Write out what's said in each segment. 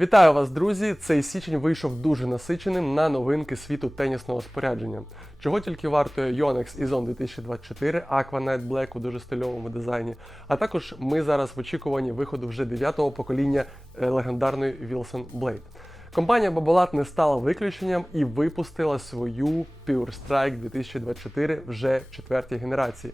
Вітаю вас, друзі! Цей січень вийшов дуже насиченим на новинки світу тенісного спорядження. Чого тільки вартує Yonex Izon 2024 Aqua Night Black у дуже стильовому дизайні. А також ми зараз в очікуванні виходу вже 9-го покоління е, легендарної Wilson Blade. Компанія Babolat не стала виключенням і випустила свою Pure Strike 2024 вже четвертій генерації.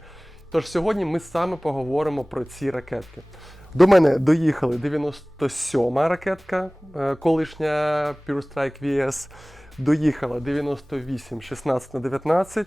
Тож сьогодні ми саме поговоримо про ці ракетки. До мене доїхали 97-ма ракетка, е, колишня Pure Strike VS. Доїхала 98 16 на 19,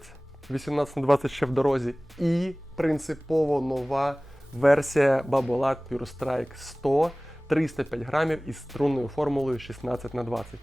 18 на 20 ще в дорозі. І принципово нова версія Babolat Pure Strike 100 305 грамів із струнною формулою 16 на 20.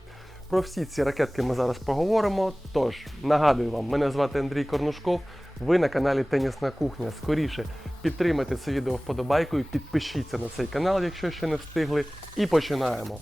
Про всі ці ракетки ми зараз поговоримо. Тож, нагадую вам, мене звати Андрій Корнушков. Ви на каналі Тенісна Кухня. Скоріше підтримайте це відео вподобайкою, підпишіться на цей канал, якщо ще не встигли. І починаємо.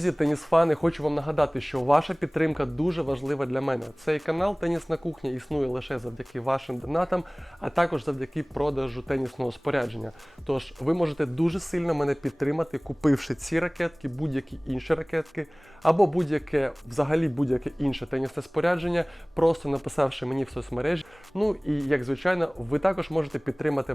Друзі, тенісфани, хочу вам нагадати, що ваша підтримка дуже важлива для мене. Цей канал Тенісна кухня існує лише завдяки вашим донатам, а також завдяки продажу тенісного спорядження. Тож ви можете дуже сильно мене підтримати, купивши ці ракетки, будь-які інші ракетки, або будь-яке, взагалі будь-яке інше тенісне спорядження, просто написавши мені в соцмережі. Ну і як звичайно, ви також можете підтримати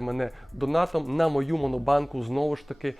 мене донатом на мою монобанку знову ж таки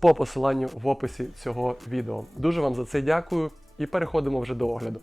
по посиланню в описі цього відео. Дуже вам за це дякую і переходимо вже до огляду.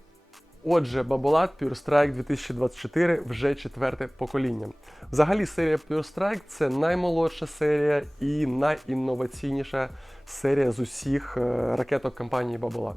Отже, Babolat Pure Strike 2024 вже четверте покоління. Взагалі, серія Pure Strike це наймолодша серія і найінноваційніша серія з усіх е, ракеток компанії Babolat.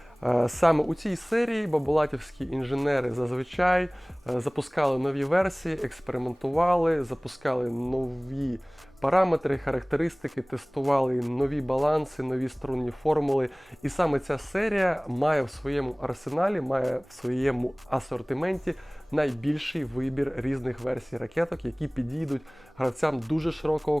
Е, Саме у цій серії бабулатівські інженери зазвичай е, запускали нові версії, експериментували, запускали нові параметри, характеристики, тестували нові баланси, нові струнні формули. І саме ця серія має в своєму арсеналі, має в своєму асортименті найбільший вибір різних версій ракеток, які підійдуть гравцям дуже широкого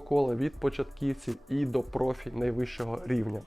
кола від початківців і до профі найвищого рівня.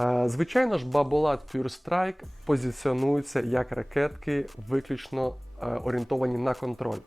Е, Звичайно ж, Babolat Pure Strike позиціонуються як ракетки виключно е, орієнтовані на контроль.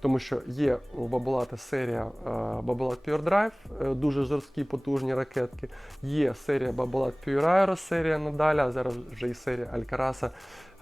Тому що є у Babolat серія е, Babolat Pure Drive, е, дуже жорсткі потужні ракетки. Є серія Babolat Pure Aero, серія надалі, а зараз вже і серія Alcaraz,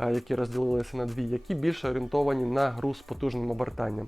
е, які розділилися на дві, які більше орієнтовані на гру з потужним обертанням.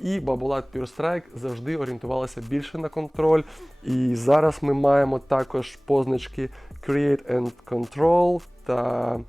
І Babolat Pure Strike завжди орієнтувалася більше на контроль. І зараз ми маємо також позначки Create and Control та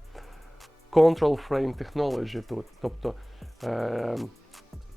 Control Frame Technology тут. Тобто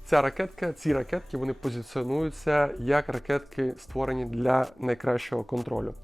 ця ракетка, ці ракетки вони позиціонуються як ракетки, створені для найкращого контролю.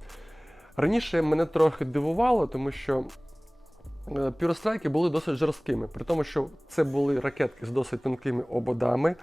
Раніше мене трохи дивувало, тому що е, пюрострайки були досить жорсткими, при тому, що це були ракетки з досить тонкими ободами, е,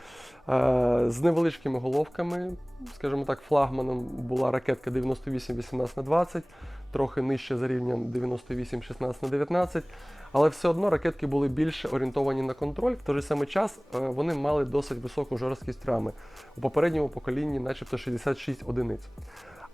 з невеличкими головками. Скажімо так, флагманом була ракетка 98-18 на 20, трохи нижче за рівнем 98-16 на 19. Але все одно ракетки були більше орієнтовані на контроль. В той же самий час е, вони мали досить високу жорсткість рами. У попередньому поколінні, начебто 66 одиниць.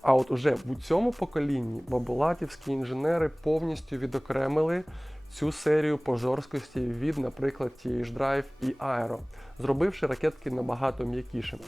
А от уже в цьому поколінні бабулатівські інженери повністю відокремили цю серію по жорсткості від, наприклад, TH Drive і Aero, зробивши ракетки набагато м'якішими.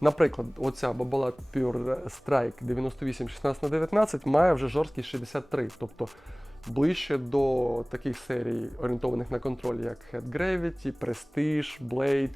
Наприклад, оця Babolat Pure Strike 98 16 на 19 має вже жорсткість 63, тобто ближче до таких серій, орієнтованих на контроль, як Head Gravity, Prestige, Blade,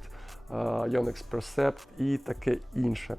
е, Yonex Percept і таке інше.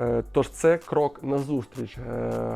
Е, Тож це крок назустріч е,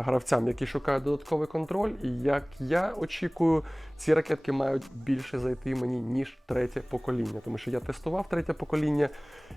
гравцям, які шукають додатковий контроль. І як я очікую, ці ракетки мають більше зайти мені, ніж третє покоління. Тому що я тестував третє покоління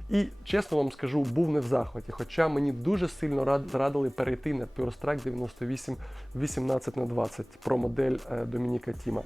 і, чесно вам скажу, був не в захваті. Хоча мені дуже сильно рад- радили перейти на Pure Strike 98 18 на 20 про модель е, Домініка Тіма.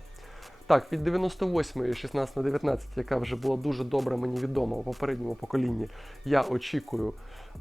Так, від 98 16 на 19, яка вже була дуже добре мені відома у попередньому поколінні, я очікую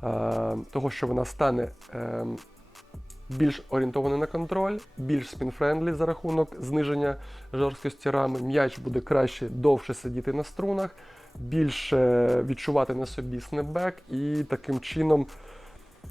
е, того, що вона стане е, більш орієнтований на контроль, більш спінфрендлі за рахунок зниження жорсткості рами. М'яч буде краще довше сидіти на струнах, більше відчувати на собі снепбек і таким чином.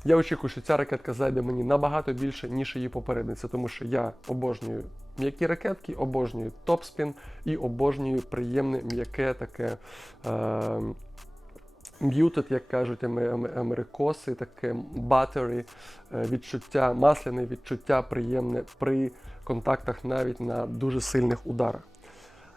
Я очікую, що ця ракетка зайде мені набагато більше, ніж її попередниця, тому що я обожнюю м'які ракетки, обожнюю топспін і обожнюю приємне м'яке таке е, muted, як кажуть ами- ами- америкоси, таке battery, е, відчуття, масляне відчуття приємне при контактах навіть на дуже сильних ударах.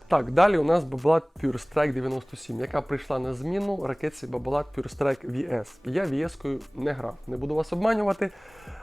Так, далі у нас Babolat Pure Strike 97, яка прийшла на зміну ракетці Babolat Pure Strike VS. Я VS-кою не грав, не буду вас обманювати.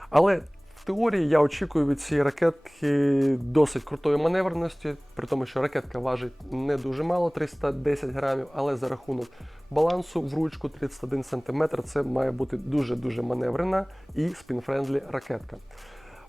Але в теорії я очікую від цієї ракетки досить крутої маневреності, при тому, що ракетка важить не дуже мало, 310 грамів, але за рахунок балансу в ручку 31 см це має бути дуже-дуже маневрена і спінфрендлі ракетка.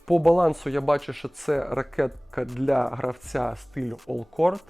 По балансу я бачу, що це ракетка для гравця стилю All Court,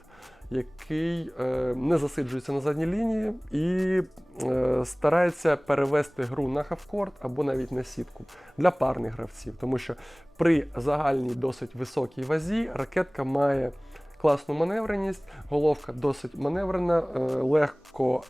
який е, не засиджується на задній лінії і е, старається перевести гру на хавкорт або навіть на сітку для парних гравців. Тому що при загальній досить високій вазі ракетка має класну маневреність, головка досить маневрена, е, легко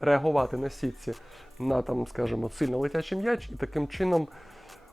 реагувати на сітці на там, скажімо, сильно летячий м'яч, і таким чином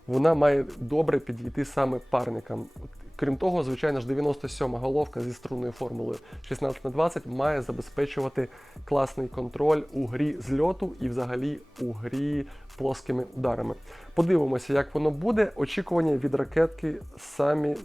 вона має добре підійти саме парникам. Крім того, звичайно ж, 97 головка зі струнною формулою 16 на 20 має забезпечувати класний контроль у грі зльоту і взагалі у грі плоскими ударами. Подивимося, як воно буде. Очікування від ракетки самі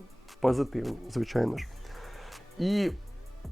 позитивні, звичайно ж. І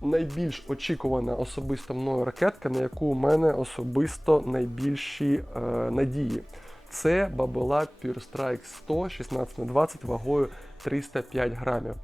найбільш очікувана особисто мною ракетка, на яку у мене особисто найбільші е, надії. Це Babolat Pure Strike 100 16 на 20 вагою 305 грамів.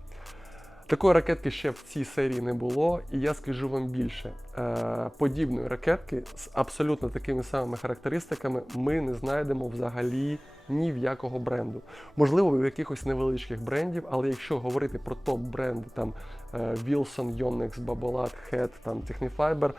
Такої ракетки ще в цій серії не було, і я скажу вам більше. Е, подібної ракетки з абсолютно такими самими характеристиками ми не знайдемо взагалі ні в якого бренду. Можливо, в якихось невеличких брендів, але якщо говорити про топ-бренди, там е, Wilson, Yonex, Babolat, Head, там Technifiber,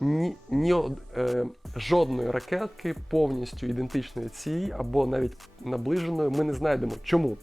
ні, ні е, жодної ракетки повністю ідентичної цій або навіть наближеної ми не знайдемо. Чому?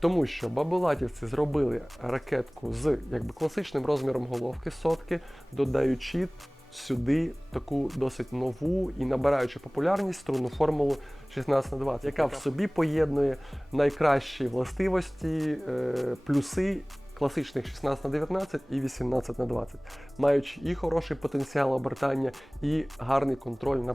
Тому що бабулатівці зробили ракетку з якби класичним розміром головки сотки, додаючи сюди таку досить нову і набираючи популярність струнну формулу 16 на 20, яка в собі поєднує найкращі властивості, е, плюси класичних 16 на 19 і 18 на 20, маючи і хороший потенціал обертання, і гарний контроль на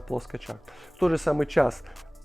плоскочах. В той же самий час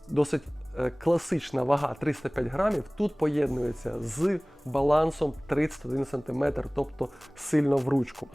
досить класична вага 305 грамів тут поєднується з балансом 31 см, тобто сильно в ручку.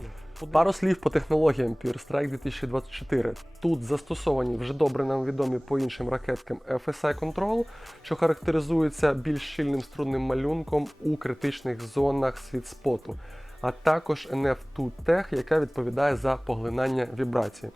Пару слів по технологіям Pure Strike 2024. Тут застосовані вже добре нам відомі по іншим ракеткам FSI Control, що характеризується більш щільним струнним малюнком у критичних зонах світспоту, а також NF2 Tech, яка відповідає за поглинання вібрації.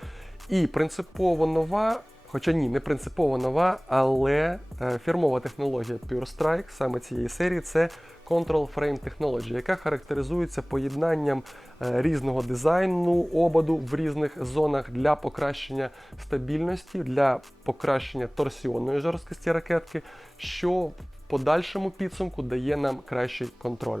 І принципово нова, хоча ні, не принципово нова, але е, фірмова технологія Pure Strike саме цієї серії це Control Frame Technology, яка характеризується поєднанням е, різного дизайну ободу в різних зонах для покращення стабільності, для покращення торсіонної жорсткості ракетки, що в подальшому підсумку дає нам кращий контроль.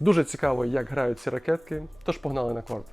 Дуже цікаво, як грають ці ракетки, тож погнали на корт.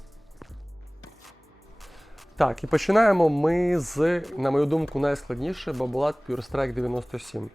Так, і починаємо ми з, на мою думку, найскладніше Бабулат Pure Strike 97.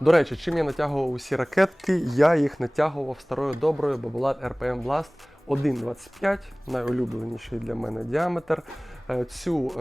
До речі, чим я натягував усі ракетки, я їх натягував старою доброю Бабулат RPM Blast 1.25, найулюбленіший для мене діаметр. Е, Цю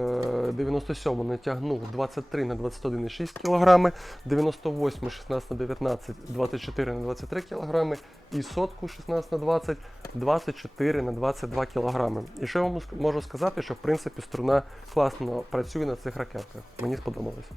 е, 97 натягнув 23 на 21,6 кг, 98 16 на 19 24 на 23 кг і сотку 16 на 20 24 на 22 кг. І що я вам можу сказати, що в принципі струна класно працює на цих ракетках. Мені сподобалось.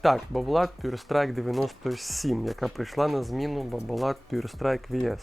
Так, Babolat Pure Strike 97, яка прийшла на зміну Babolat Pure Strike VS.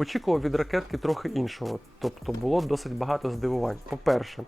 Очікував від ракетки трохи іншого, тобто було досить багато здивувань. По-перше,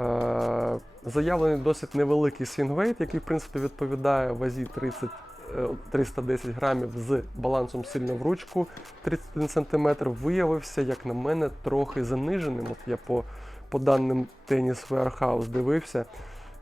е- заявлений досить невеликий свінгвейт, який в принципі відповідає вазі 30, е, 310 грамів з балансом сильно в ручку 31 см, виявився, як на мене, трохи заниженим. От я по, по даним Tennis Warehouse дивився.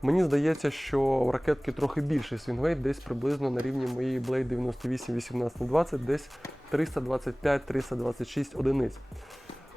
Мені здається, що у ракетки трохи більший свінгвейт, десь приблизно на рівні моєї Blade 98 18 20, десь 325-326 одиниць.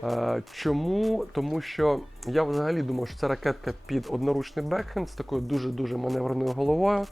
Е, Чому? Тому що я взагалі думав, що це ракетка під одноручний бекхенд з такою дуже-дуже маневреною головою.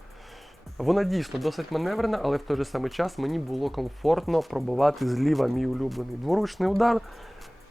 Вона дійсно досить маневрена, але в той же самий час мені було комфортно пробивати зліва мій улюблений дворучний удар,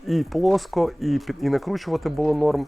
і плоско, і, і накручувати було норм.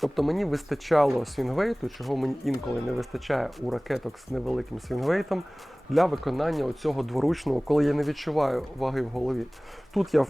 Тобто мені вистачало свінгвейту, чого мені інколи не вистачає у ракеток з невеликим свінгвейтом для виконання оцього дворучного, коли я не відчуваю ваги в голові. Тут я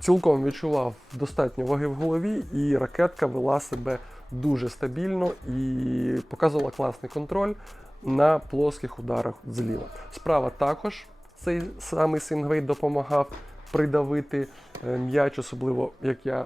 цілком відчував достатньо ваги в голові, і ракетка вела себе дуже стабільно і показувала класний контроль на плоских ударах зліва. Справа також цей самий свінгвейт допомагав придавити е, м'яч, особливо як я,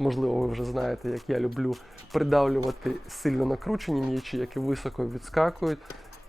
можливо, ви вже знаєте, як я люблю придавлювати сильно накручені м'ячі, які високо відскакують,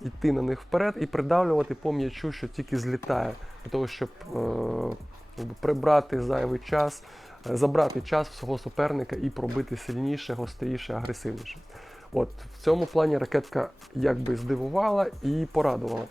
йти на них вперед і придавлювати по м'ячу, що тільки злітає, для того, щоб е, прибрати зайвий час, е, забрати час свого суперника і пробити сильніше, гостріше, агресивніше. От в цьому плані ракетка якби здивувала і порадувала.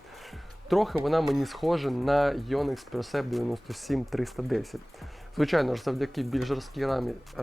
Трохи вона мені схожа на Yonex PureSep 97310. Звичайно ж, завдяки більш жорсткій рамі е,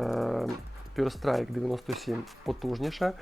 PureStrike 97 потужніша.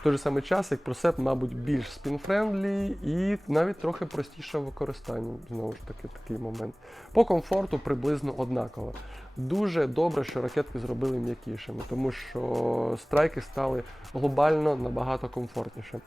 В той же самий час, як PureSep, мабуть, більш спінфрендлі і навіть трохи простіше в використанні. Знову ж таки, такий момент. По комфорту приблизно однаково. Дуже добре, що ракетки зробили м'якішими, тому що страйки стали глобально набагато комфортніше.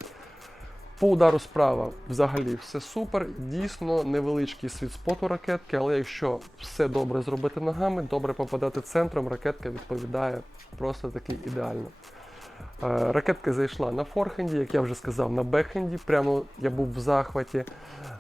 По удару справа взагалі все супер. Дійсно невеличкий світ споту ракетки, але якщо все добре зробити ногами, добре попадати центром, ракетка відповідає просто таки ідеально. Е, Ракетка зайшла на форхенді, як я вже сказав, на бекхенді. Прямо я був в захваті.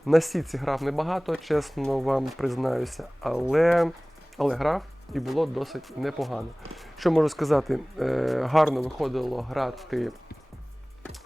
На сітці грав небагато, чесно вам признаюся, але, але грав і було досить непогано. Що можу сказати, е, гарно виходило грати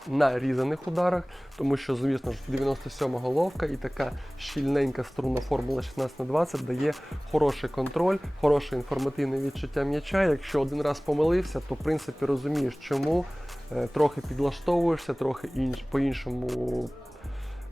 на різаних ударах, тому що, звісно ж, 97 головка і така щільненька струнна формула 16 на 20 дає хороший контроль, хороше інформативне відчуття м'яча. Якщо один раз помилився, то в принципі розумієш, чому е, трохи підлаштовуєшся, трохи інш, по-іншому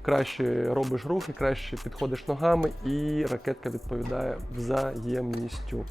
краще робиш рухи, краще підходиш ногами, і ракетка відповідає взаємністю.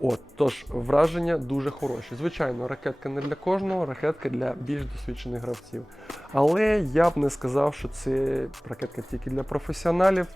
От, тож враження дуже хороші. Звичайно, ракетка не для кожного, ракетка для більш досвідчених гравців. Але я б не сказав, що це ракетка тільки для професіоналів.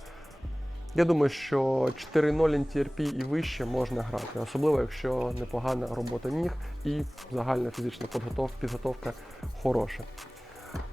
Я думаю, що 4.0 NTRP і вище можна грати, особливо якщо непогана робота ніг і загальна фізична підготовка, підготовка хороша.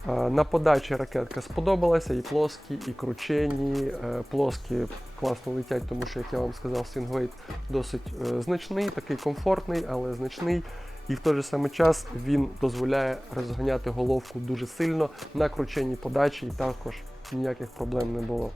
Е, На подачі ракетка сподобалася, і плоскі, і кручені. Е, Плоскі класно летять, тому що, як я вам сказав, свінгвейт досить е, значний, такий комфортний, але значний. І в той же самий час він дозволяє розганяти головку дуже сильно на крученій подачі, і також ніяких проблем не було.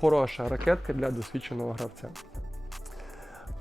Хороша ракетка для досвідченого гравця.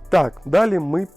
Так, далі ми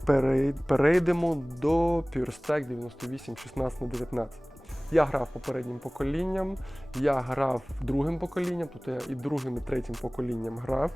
перейдемо до PureStrike 98 16 на 19. Я грав попереднім поколінням, я грав другим поколінням, тобто я і другим, і третім поколінням грав.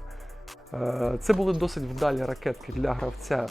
Е, Це були досить вдалі ракетки для гравця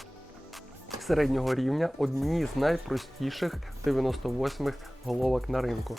середнього рівня, одні з найпростіших 98-х головок на ринку.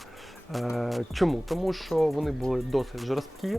Е, Чому? Тому що вони були досить жорсткі,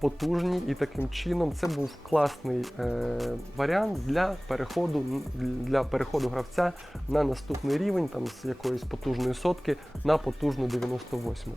потужні, і таким чином це був класний е, варіант для переходу, для переходу гравця на наступний рівень, там з якоїсь потужної сотки на потужну 98.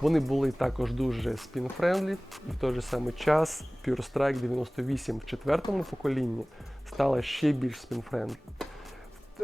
Вони були також дуже спін-френдлі, і в той же самий час Pure Strike 98 в четвертому поколінні стала ще більш спін-френдлі.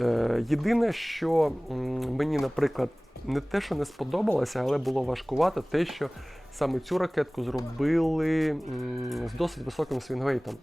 Е, єдине, що мені, наприклад, не те, що не сподобалося, але було важкувато, те, що саме цю ракетку зробили з досить високим свінгвейтом.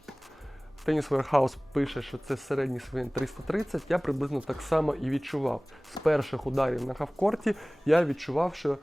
Теніс Warehouse пише, що це середній свин 330, я приблизно так само і відчував. З перших ударів на хавкорті я відчував, що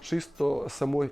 чисто самою,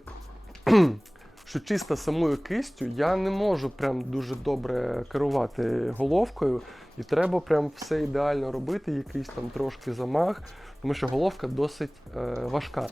що чисто самою кистю я не можу прям дуже добре керувати головкою, і треба прям все ідеально робити, якийсь там трошки замах, тому що головка досить е, важка.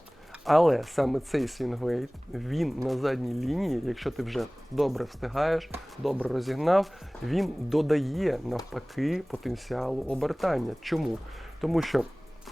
Але саме цей свінгвейт, він на задній лінії, якщо ти вже добре встигаєш, добре розігнав, він додає навпаки потенціалу обертання. Чому? Тому що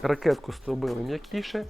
ракетку зробили м'якіше,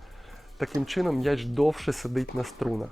Таким чином м'яч довше сидить на струнах.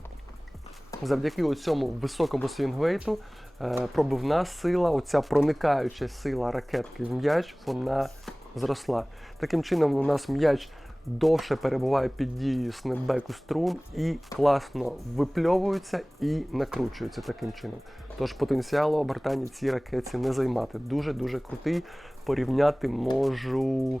Завдяки цьому високому свінгвейту е, пробивна сила, оця проникаюча сила ракетки в м'яч, вона зросла. Таким чином, у нас м'яч довше перебуває під дією снепбеку струн і класно випльовується і накручується таким чином. Тож потенціалу обертання цій ракетці не займати. Дуже-дуже крутий. Порівняти можу.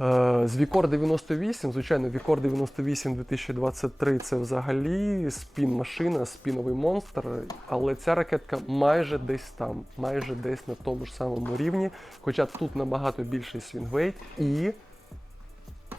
Е, З Вікор 98, звичайно, Вікор 98 2023 це взагалі спін-машина, спіновий монстр, але ця ракетка майже десь там, майже десь на тому ж самому рівні. Хоча тут набагато більший свінгвейт і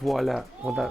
вуаля, вона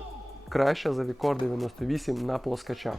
краща за Вікор 98 на плоскачах.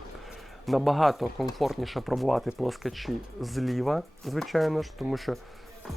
Набагато комфортніше пробувати плоскачі зліва, звичайно ж, тому що,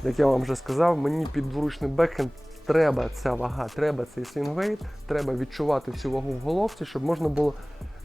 як я вам вже сказав, мені під дворучний бекхенд треба ця вага, треба цей свінгвейт, треба відчувати цю вагу в головці, щоб можна було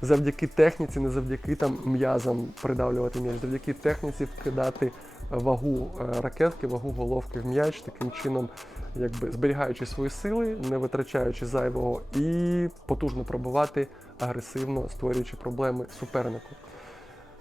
завдяки техніці, не завдяки там м'язам придавлювати м'яч, завдяки техніці вкидати вагу е, ракетки, вагу головки в м'яч, таким чином, якби зберігаючи свої сили, не витрачаючи зайвого, і потужно пробивати агресивно, створюючи проблеми супернику.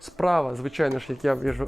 Справа, звичайно ж, як я вже,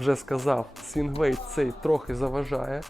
вже, сказав, свінгвейт цей трохи заважає.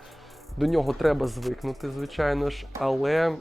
До нього треба звикнути, звичайно ж, але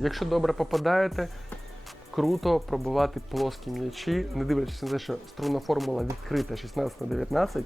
якщо добре попадаєте, круто пробивати плоскі м'ячі, не дивлячись на те, що струнна формула відкрита 16 на 19.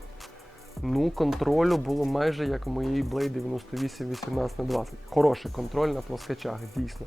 Ну, контролю було майже як у моїй Blade 98 18 на 20. Хороший контроль на плоскачах, дійсно.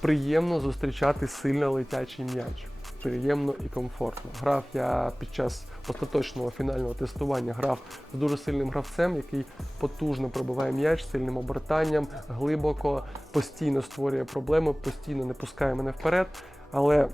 Приємно зустрічати сильно летячий м'яч. Приємно і комфортно. Грав я під час остаточного фінального тестування грав з дуже сильним гравцем, який потужно пробиває м'яч сильним обертанням, глибоко, постійно створює проблеми, постійно не пускає мене вперед. Але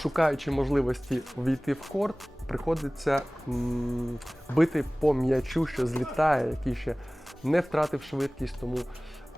шукаючи можливості війти в корт, приходиться м, бити по м'ячу, що злітає, який ще не втратив швидкість. Тому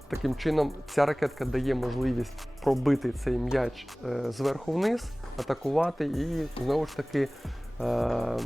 таким чином ця ракетка дає можливість пробити цей м'яч е, зверху вниз, атакувати і знову ж таки е,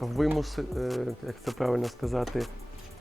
вимуси, е, як це правильно сказати,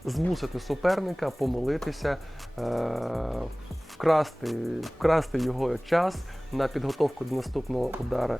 змусити суперника помилитися, е, вкрасти, вкрасти його час на підготовку до наступного удара.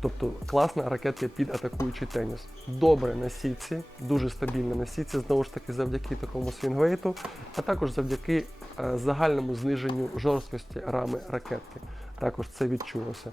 Тобто класна ракетка під атакуючий теніс. Добре на сітці, дуже стабільна на сітці, знову ж таки, завдяки такому свінгвейту, а також завдяки е, загальному зниженню жорсткості рами ракетки. Також це відчулося.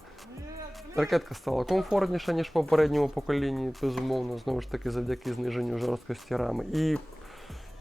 Ракетка стала комфортніша, ніж в попередньому поколінні, безумовно, знову ж таки, завдяки зниженню жорсткості рами. І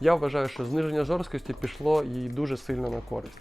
я вважаю, що зниження жорсткості пішло їй дуже сильно на користь.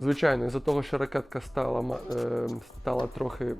Звичайно, із-за того, що ракетка стала, е, стала трохи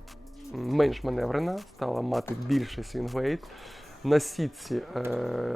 менш маневрена, стала мати більший свінгвейт. На сітці е,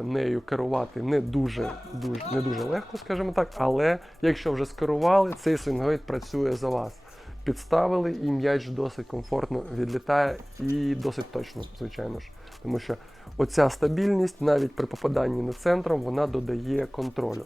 нею керувати не дуже, дуже, не дуже легко, скажімо так, але якщо вже скерували, цей свінгвейт працює за вас. Підставили і м'яч досить комфортно відлітає і досить точно, звичайно ж. Тому що оця стабільність навіть при попаданні не центром вона додає контролю.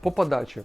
По подачі.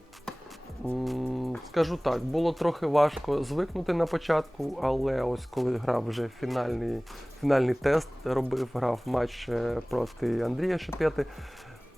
Скажу так, було трохи важко звикнути на початку, але ось коли грав вже фінальний, фінальний тест, робив, грав матч е, проти Андрія Шепети,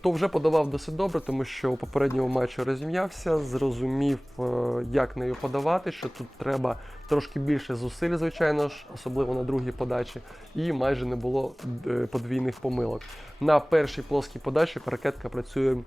то вже подавав досить добре, тому що у попередньому матчі розім'явся, зрозумів, е, як нею подавати, що тут треба трошки більше зусиль, звичайно ж, особливо на другій подачі, і майже не було е, подвійних помилок. На першій плоскій подачі ракетка працює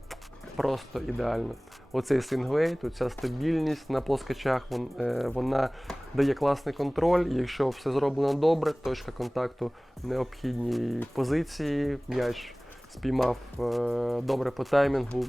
просто ідеально. Оцей свінгвейт, оця стабільність на плоскачах, е, вона дає класний контроль. Якщо все зроблено добре, точка контакту необхідній позиції, м'яч спіймав е, добре по таймінгу,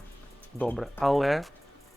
добре. Але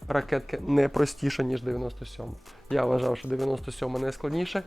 ракетка не простіша, ніж 97. Я вважав, що 97 найскладніше.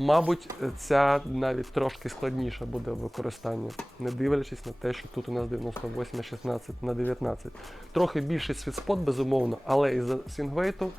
Мабуть, ця навіть трошки складніша буде в використанні, не дивлячись на те, що тут у нас 98 на 16 на 19. Трохи більший світспот, безумовно, але із-за свінгвейту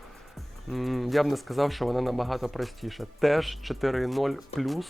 м, я б не сказав, що вона набагато простіша. Теж 4.0 плюс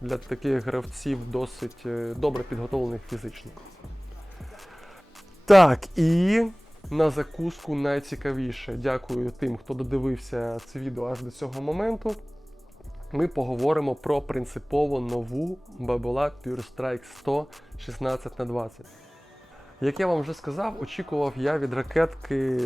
для таких гравців досить е, добре підготовлених фізично. Так, і на закуску найцікавіше. Дякую тим, хто додивився це відео аж до цього моменту. Ми поговоримо про принципово нову Babolat Pure Strike 100 16 на 20. Як я вам вже сказав, очікував я від ракетки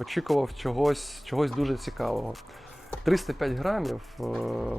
очікував чогось, чогось дуже цікавого. 305 грамів, е,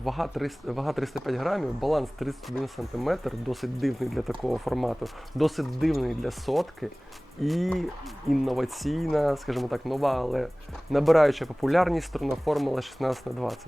вага, 300, вага 305 грамів, баланс 31 см, досить дивний для такого формату, досить дивний для сотки і інноваційна, скажімо так, нова, але набираюча популярність струнна формула 16 на 20.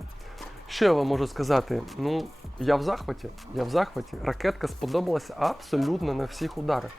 Що я вам можу сказати? Ну, я в захваті. Я в захваті. Ракетка сподобалася абсолютно на всіх ударах.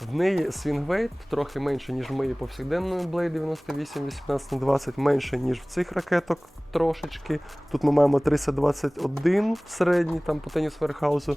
В неї свінгвейт трохи менше, ніж в моїй повсякденної Blade 98 18 на 20, менше, ніж в цих ракеток трошечки. Тут ми маємо 321 в середній там по теніс Верхаусу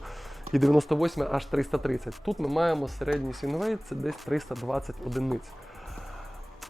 і 98 аж 330. Тут ми маємо середній свінгвейт, це десь 320 одиниць.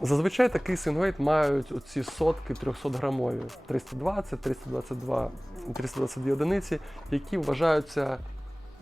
Зазвичай такий свінгвейт мають оці сотки 300 грамові 320, 322, 322 одиниці, які вважаються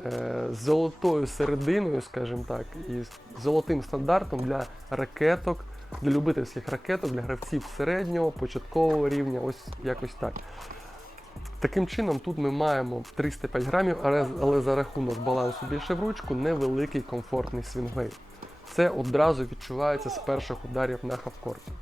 е, золотою серединою, скажімо так, і золотим стандартом для ракеток, для любительських ракеток, для гравців середнього, початкового рівня, ось якось так. Таким чином, тут ми маємо 305 грамів, але, але за рахунок балансу більше в ручку невеликий комфортний свінгвейт. Це одразу відчувається з перших ударів на хавкорті.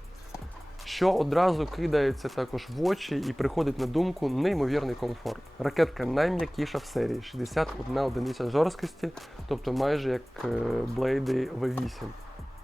Що одразу кидається також в очі і приходить на думку неймовірний комфорт. Ракетка найм'якіша в серії, 61 одиниця жорсткості, тобто майже як е, блейди V8.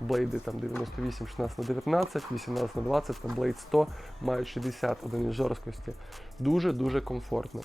Блейди там 98, 16 на 19, 18 на 20, та Blade 100 мають 60 одиниць жорсткості. Дуже-дуже комфортно.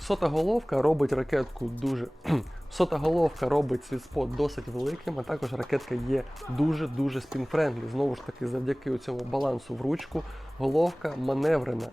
Сота головка робить ракетку дуже. Сота головка робить світспот досить великим, а також ракетка є дуже-дуже спінфрендлі. Знову ж таки, завдяки цьому балансу в ручку, головка маневрена.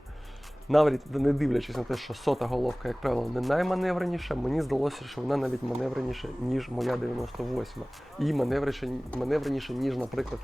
Навіть не дивлячись на те, що сота головка, як правило, не найманевреніша, мені здалося, що вона навіть маневреніша, ніж моя 98. І маневреніша, маневреніша ніж, наприклад,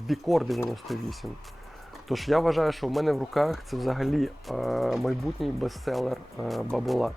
Бікор 98. Тож я вважаю, що в мене в руках це взагалі е, майбутній бестселер е, Бабулат.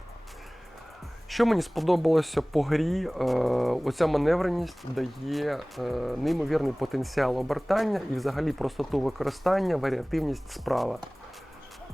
Що мені сподобалося по грі, е, оця маневреність дає неймовірний потенціал обертання і взагалі простоту використання, варіативність справа.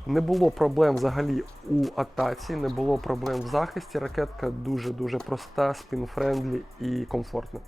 Не було проблем взагалі у атаці, не було проблем в захисті. Ракетка дуже-дуже проста, спінфрендлі і комфортна.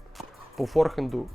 По форхенду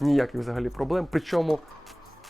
ніяких взагалі проблем. Причому,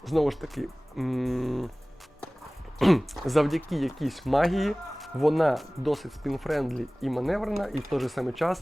знову ж таки, завдяки якійсь магії вона досить спінфрендлі і маневрена, і в той же самий час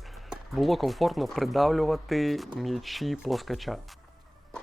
було комфортно придавлювати м'ячі плоскача.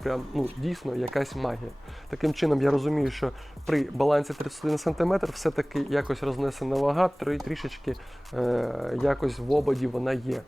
Прям ну, дійсно якась магія. Таким чином, я розумію, що при балансі 31 см все-таки якось рознесена вага, трі- трішечки е, якось в ободі вона є.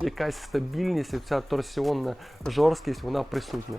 Якась стабільність і ця торсіонна жорсткість вона присутня.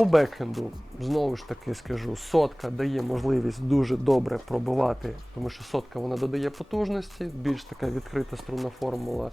По бекхенду, знову ж таки скажу, сотка дає можливість дуже добре пробивати, тому що сотка вона додає потужності, більш така відкрита струнна формула.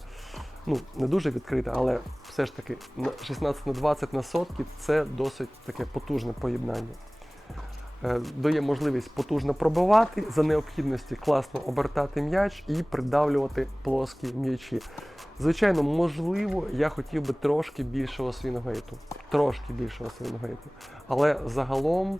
Ну, не дуже відкрита, але все ж таки 16 на 20 на сотки це досить таке потужне поєднання. Е, Дає можливість потужно пробивати, за необхідності класно обертати м'яч і придавлювати плоскі м'ячі. Звичайно, можливо, я хотів би трошки більшого свінгейту. Трошки більшого свінгейту. Але загалом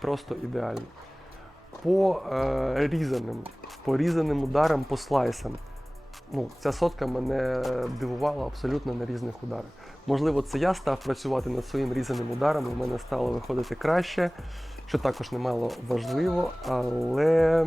просто ідеально. По е, різаним, по різаним ударам, по слайсам. Ну, ця сотка мене дивувала абсолютно на різних ударах. Можливо, це я став працювати над своїм різаним ударом, і в мене стало виходити краще, що також немало важливо, але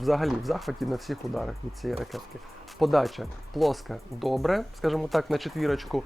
взагалі в захваті на всіх ударах від цієї ракетки. Подача плоска, добре, скажімо так, на четвірочку.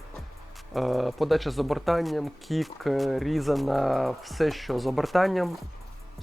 Е, Подача з обертанням, кік, е, різана, все, що з обертанням.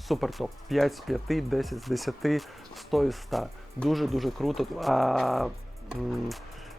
Супер топ. 5 з 5, 10 з 10, 100 із 100. Дуже-дуже круто. А,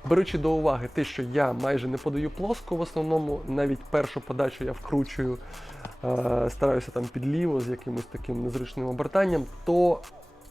беручи до уваги те, що я майже не подаю плоско, в основному навіть першу подачу я вкручую, е, стараюся там підліво з якимось таким незручним обертанням, то,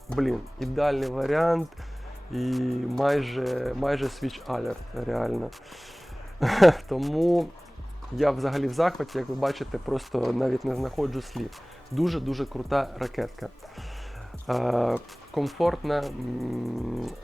блін, ідеальний варіант і майже, майже switch alert, реально. Тому я взагалі в захваті, як ви бачите, просто навіть не знаходжу слів. Дуже-дуже крута ракетка. Е, комфортна,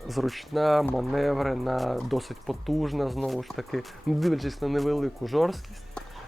зручна, маневрена, досить потужна, знову ж таки, не дивлячись на невелику жорсткість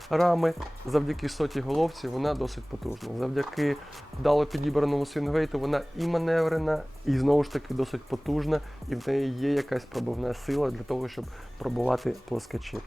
рами, завдяки соті головці вона досить потужна. Завдяки вдало підібраному свінгвейту вона і маневрена, і знову ж таки досить потужна, і в неї є якась пробивна сила для того, щоб пробувати плоскачі.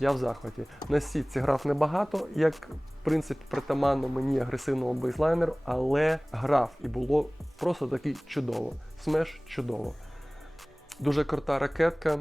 Я в захваті. На сітці грав небагато, як в принципі притаманно мені агресивному бейслайнеру, але грав і було просто таки чудово. Смеш чудово. Дуже крута ракетка.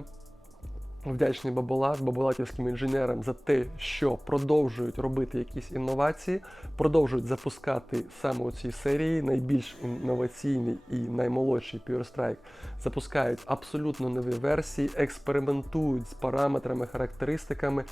Вдячний Баболат, баболатівським інженерам за те, що продовжують робити якісь інновації, продовжують запускати саме у цій серії найбільш інноваційний і наймолодший Pure Strike. Запускають абсолютно нові версії, експериментують з параметрами, характеристиками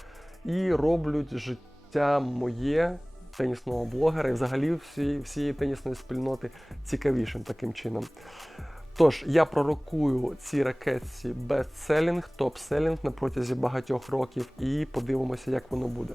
і роблять життя моє тенісного блогера і взагалі всі, всієї тенісної спільноти цікавішим таким чином. Тож я пророкую ці ракетці бестселінг, топ-селінг на протязі багатьох років і подивимося, як воно буде.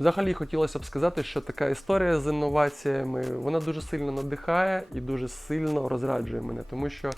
Взагалі хотілося б сказати, що така історія з інноваціями вона дуже сильно надихає і дуже сильно розраджує мене, тому що,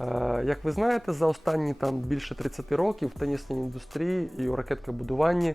е, як ви знаєте, за останні там більше 30 років в тенісній індустрії і у ракеткобудуванні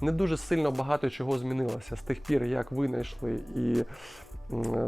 не дуже сильно багато чого змінилося з тих пір, як винайшли і,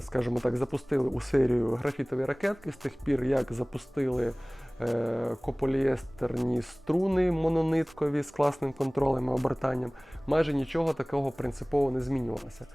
скажімо так, запустили у серію графітові ракетки, з тих пір, як запустили е, кополіестерні струни монониткові з класним контролем і обертанням, майже нічого такого принципово не змінювалося.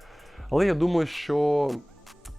Але я думаю, що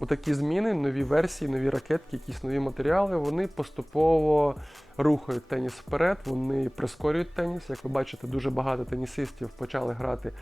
Отакі зміни, нові версії, нові ракетки, якісь нові матеріали, вони поступово рухають теніс вперед, вони прискорюють теніс. Як ви бачите, дуже багато тенісистів почали грати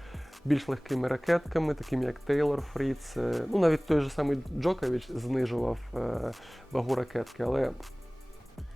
більш легкими ракетками, такими як Тейлор Фріц. Е, Ну, навіть той же самий Джокович знижував е, вагу ракетки, але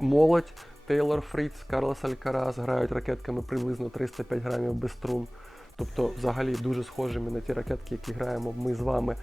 молодь, Тейлор Фріц, Карлос Алькарас грають ракетками приблизно 305 грамів без струн. Тобто, взагалі дуже схожими на ті ракетки, які граємо ми з вами.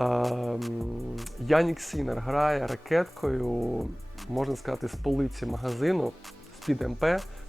Ем, Янік Сінер грає ракеткою, можна сказати, з полиці магазину з-під МП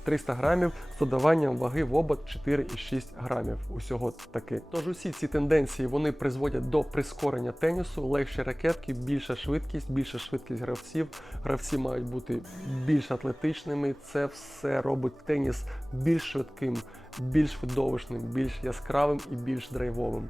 300 грамів з додаванням ваги в обод 4,6 грамів. Усього таки. Тож усі ці тенденції вони призводять до прискорення тенісу, легші ракетки, більша швидкість, більша швидкість гравців. Гравці мають бути більш атлетичними. Це все робить теніс більш швидким, більш видовищним, більш яскравим і більш драйвовим.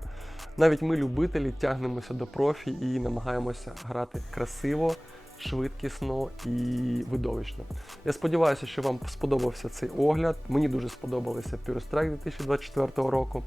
Навіть ми, любителі, тягнемося до профі і намагаємося грати красиво, швидкісно і видовищно. Я сподіваюся, що вам сподобався цей огляд. Мені дуже сподобалися PureStrike 2024 року.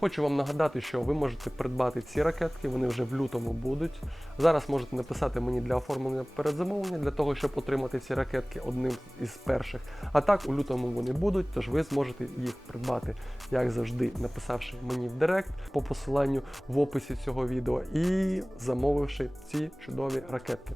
Хочу вам нагадати, що ви можете придбати ці ракетки, вони вже в лютому будуть. Зараз можете написати мені для оформлення передзамовлення, для того, щоб отримати ці ракетки одним із перших. А так, у лютому вони будуть, тож ви зможете їх придбати, як завжди, написавши мені в директ по посиланню в описі цього відео і замовивши ці чудові ракетки.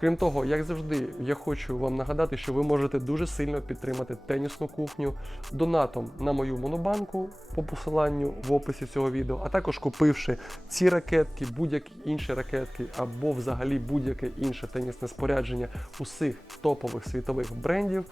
Крім того, як завжди, я хочу вам нагадати, що ви можете дуже сильно підтримати тенісну кухню донатом на мою монобанку по посиланню в описі цього відео, а також купивши ці ракетки, будь-які інші ракетки або взагалі будь-яке інше тенісне спорядження усіх топових світових брендів,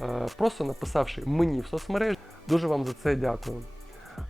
е, просто написавши мені в соцмережі. Дуже вам за це дякую.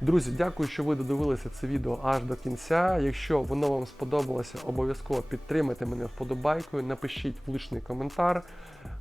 Друзі, дякую, що ви додивилися це відео аж до кінця. Якщо воно вам сподобалося, обов'язково підтримайте мене вподобайкою, напишіть влучний коментар.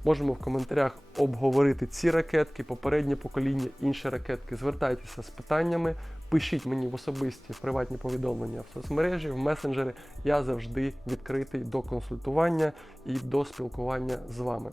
Можемо в коментарях обговорити ці ракетки, попереднє покоління, інші ракетки. Звертайтеся з питаннями, пишіть мені в особисті приватні повідомлення в соцмережі, в месенджери. Я завжди відкритий до консультування і до спілкування з вами.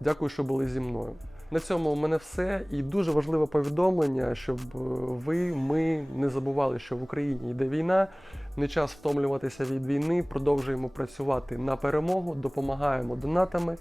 Дякую, що були зі мною. На цьому у мене все. І дуже важливе повідомлення, щоб е, ви, ми не забували, що в Україні йде війна. Не час втомлюватися від війни. Продовжуємо працювати на перемогу, допомагаємо донатами.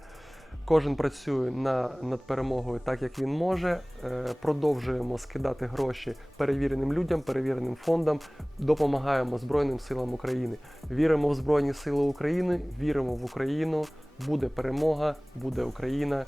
Кожен працює на, над перемогою так, як він може. Е, Продовжуємо скидати гроші перевіреним людям, перевіреним фондам, допомагаємо Збройним силам України. Віримо в Збройні Сили України, віримо в Україну. Буде перемога, буде Україна.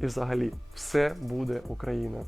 І взагалі все буде Україна.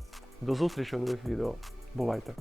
До зустрічі в нових відео. Бувайте!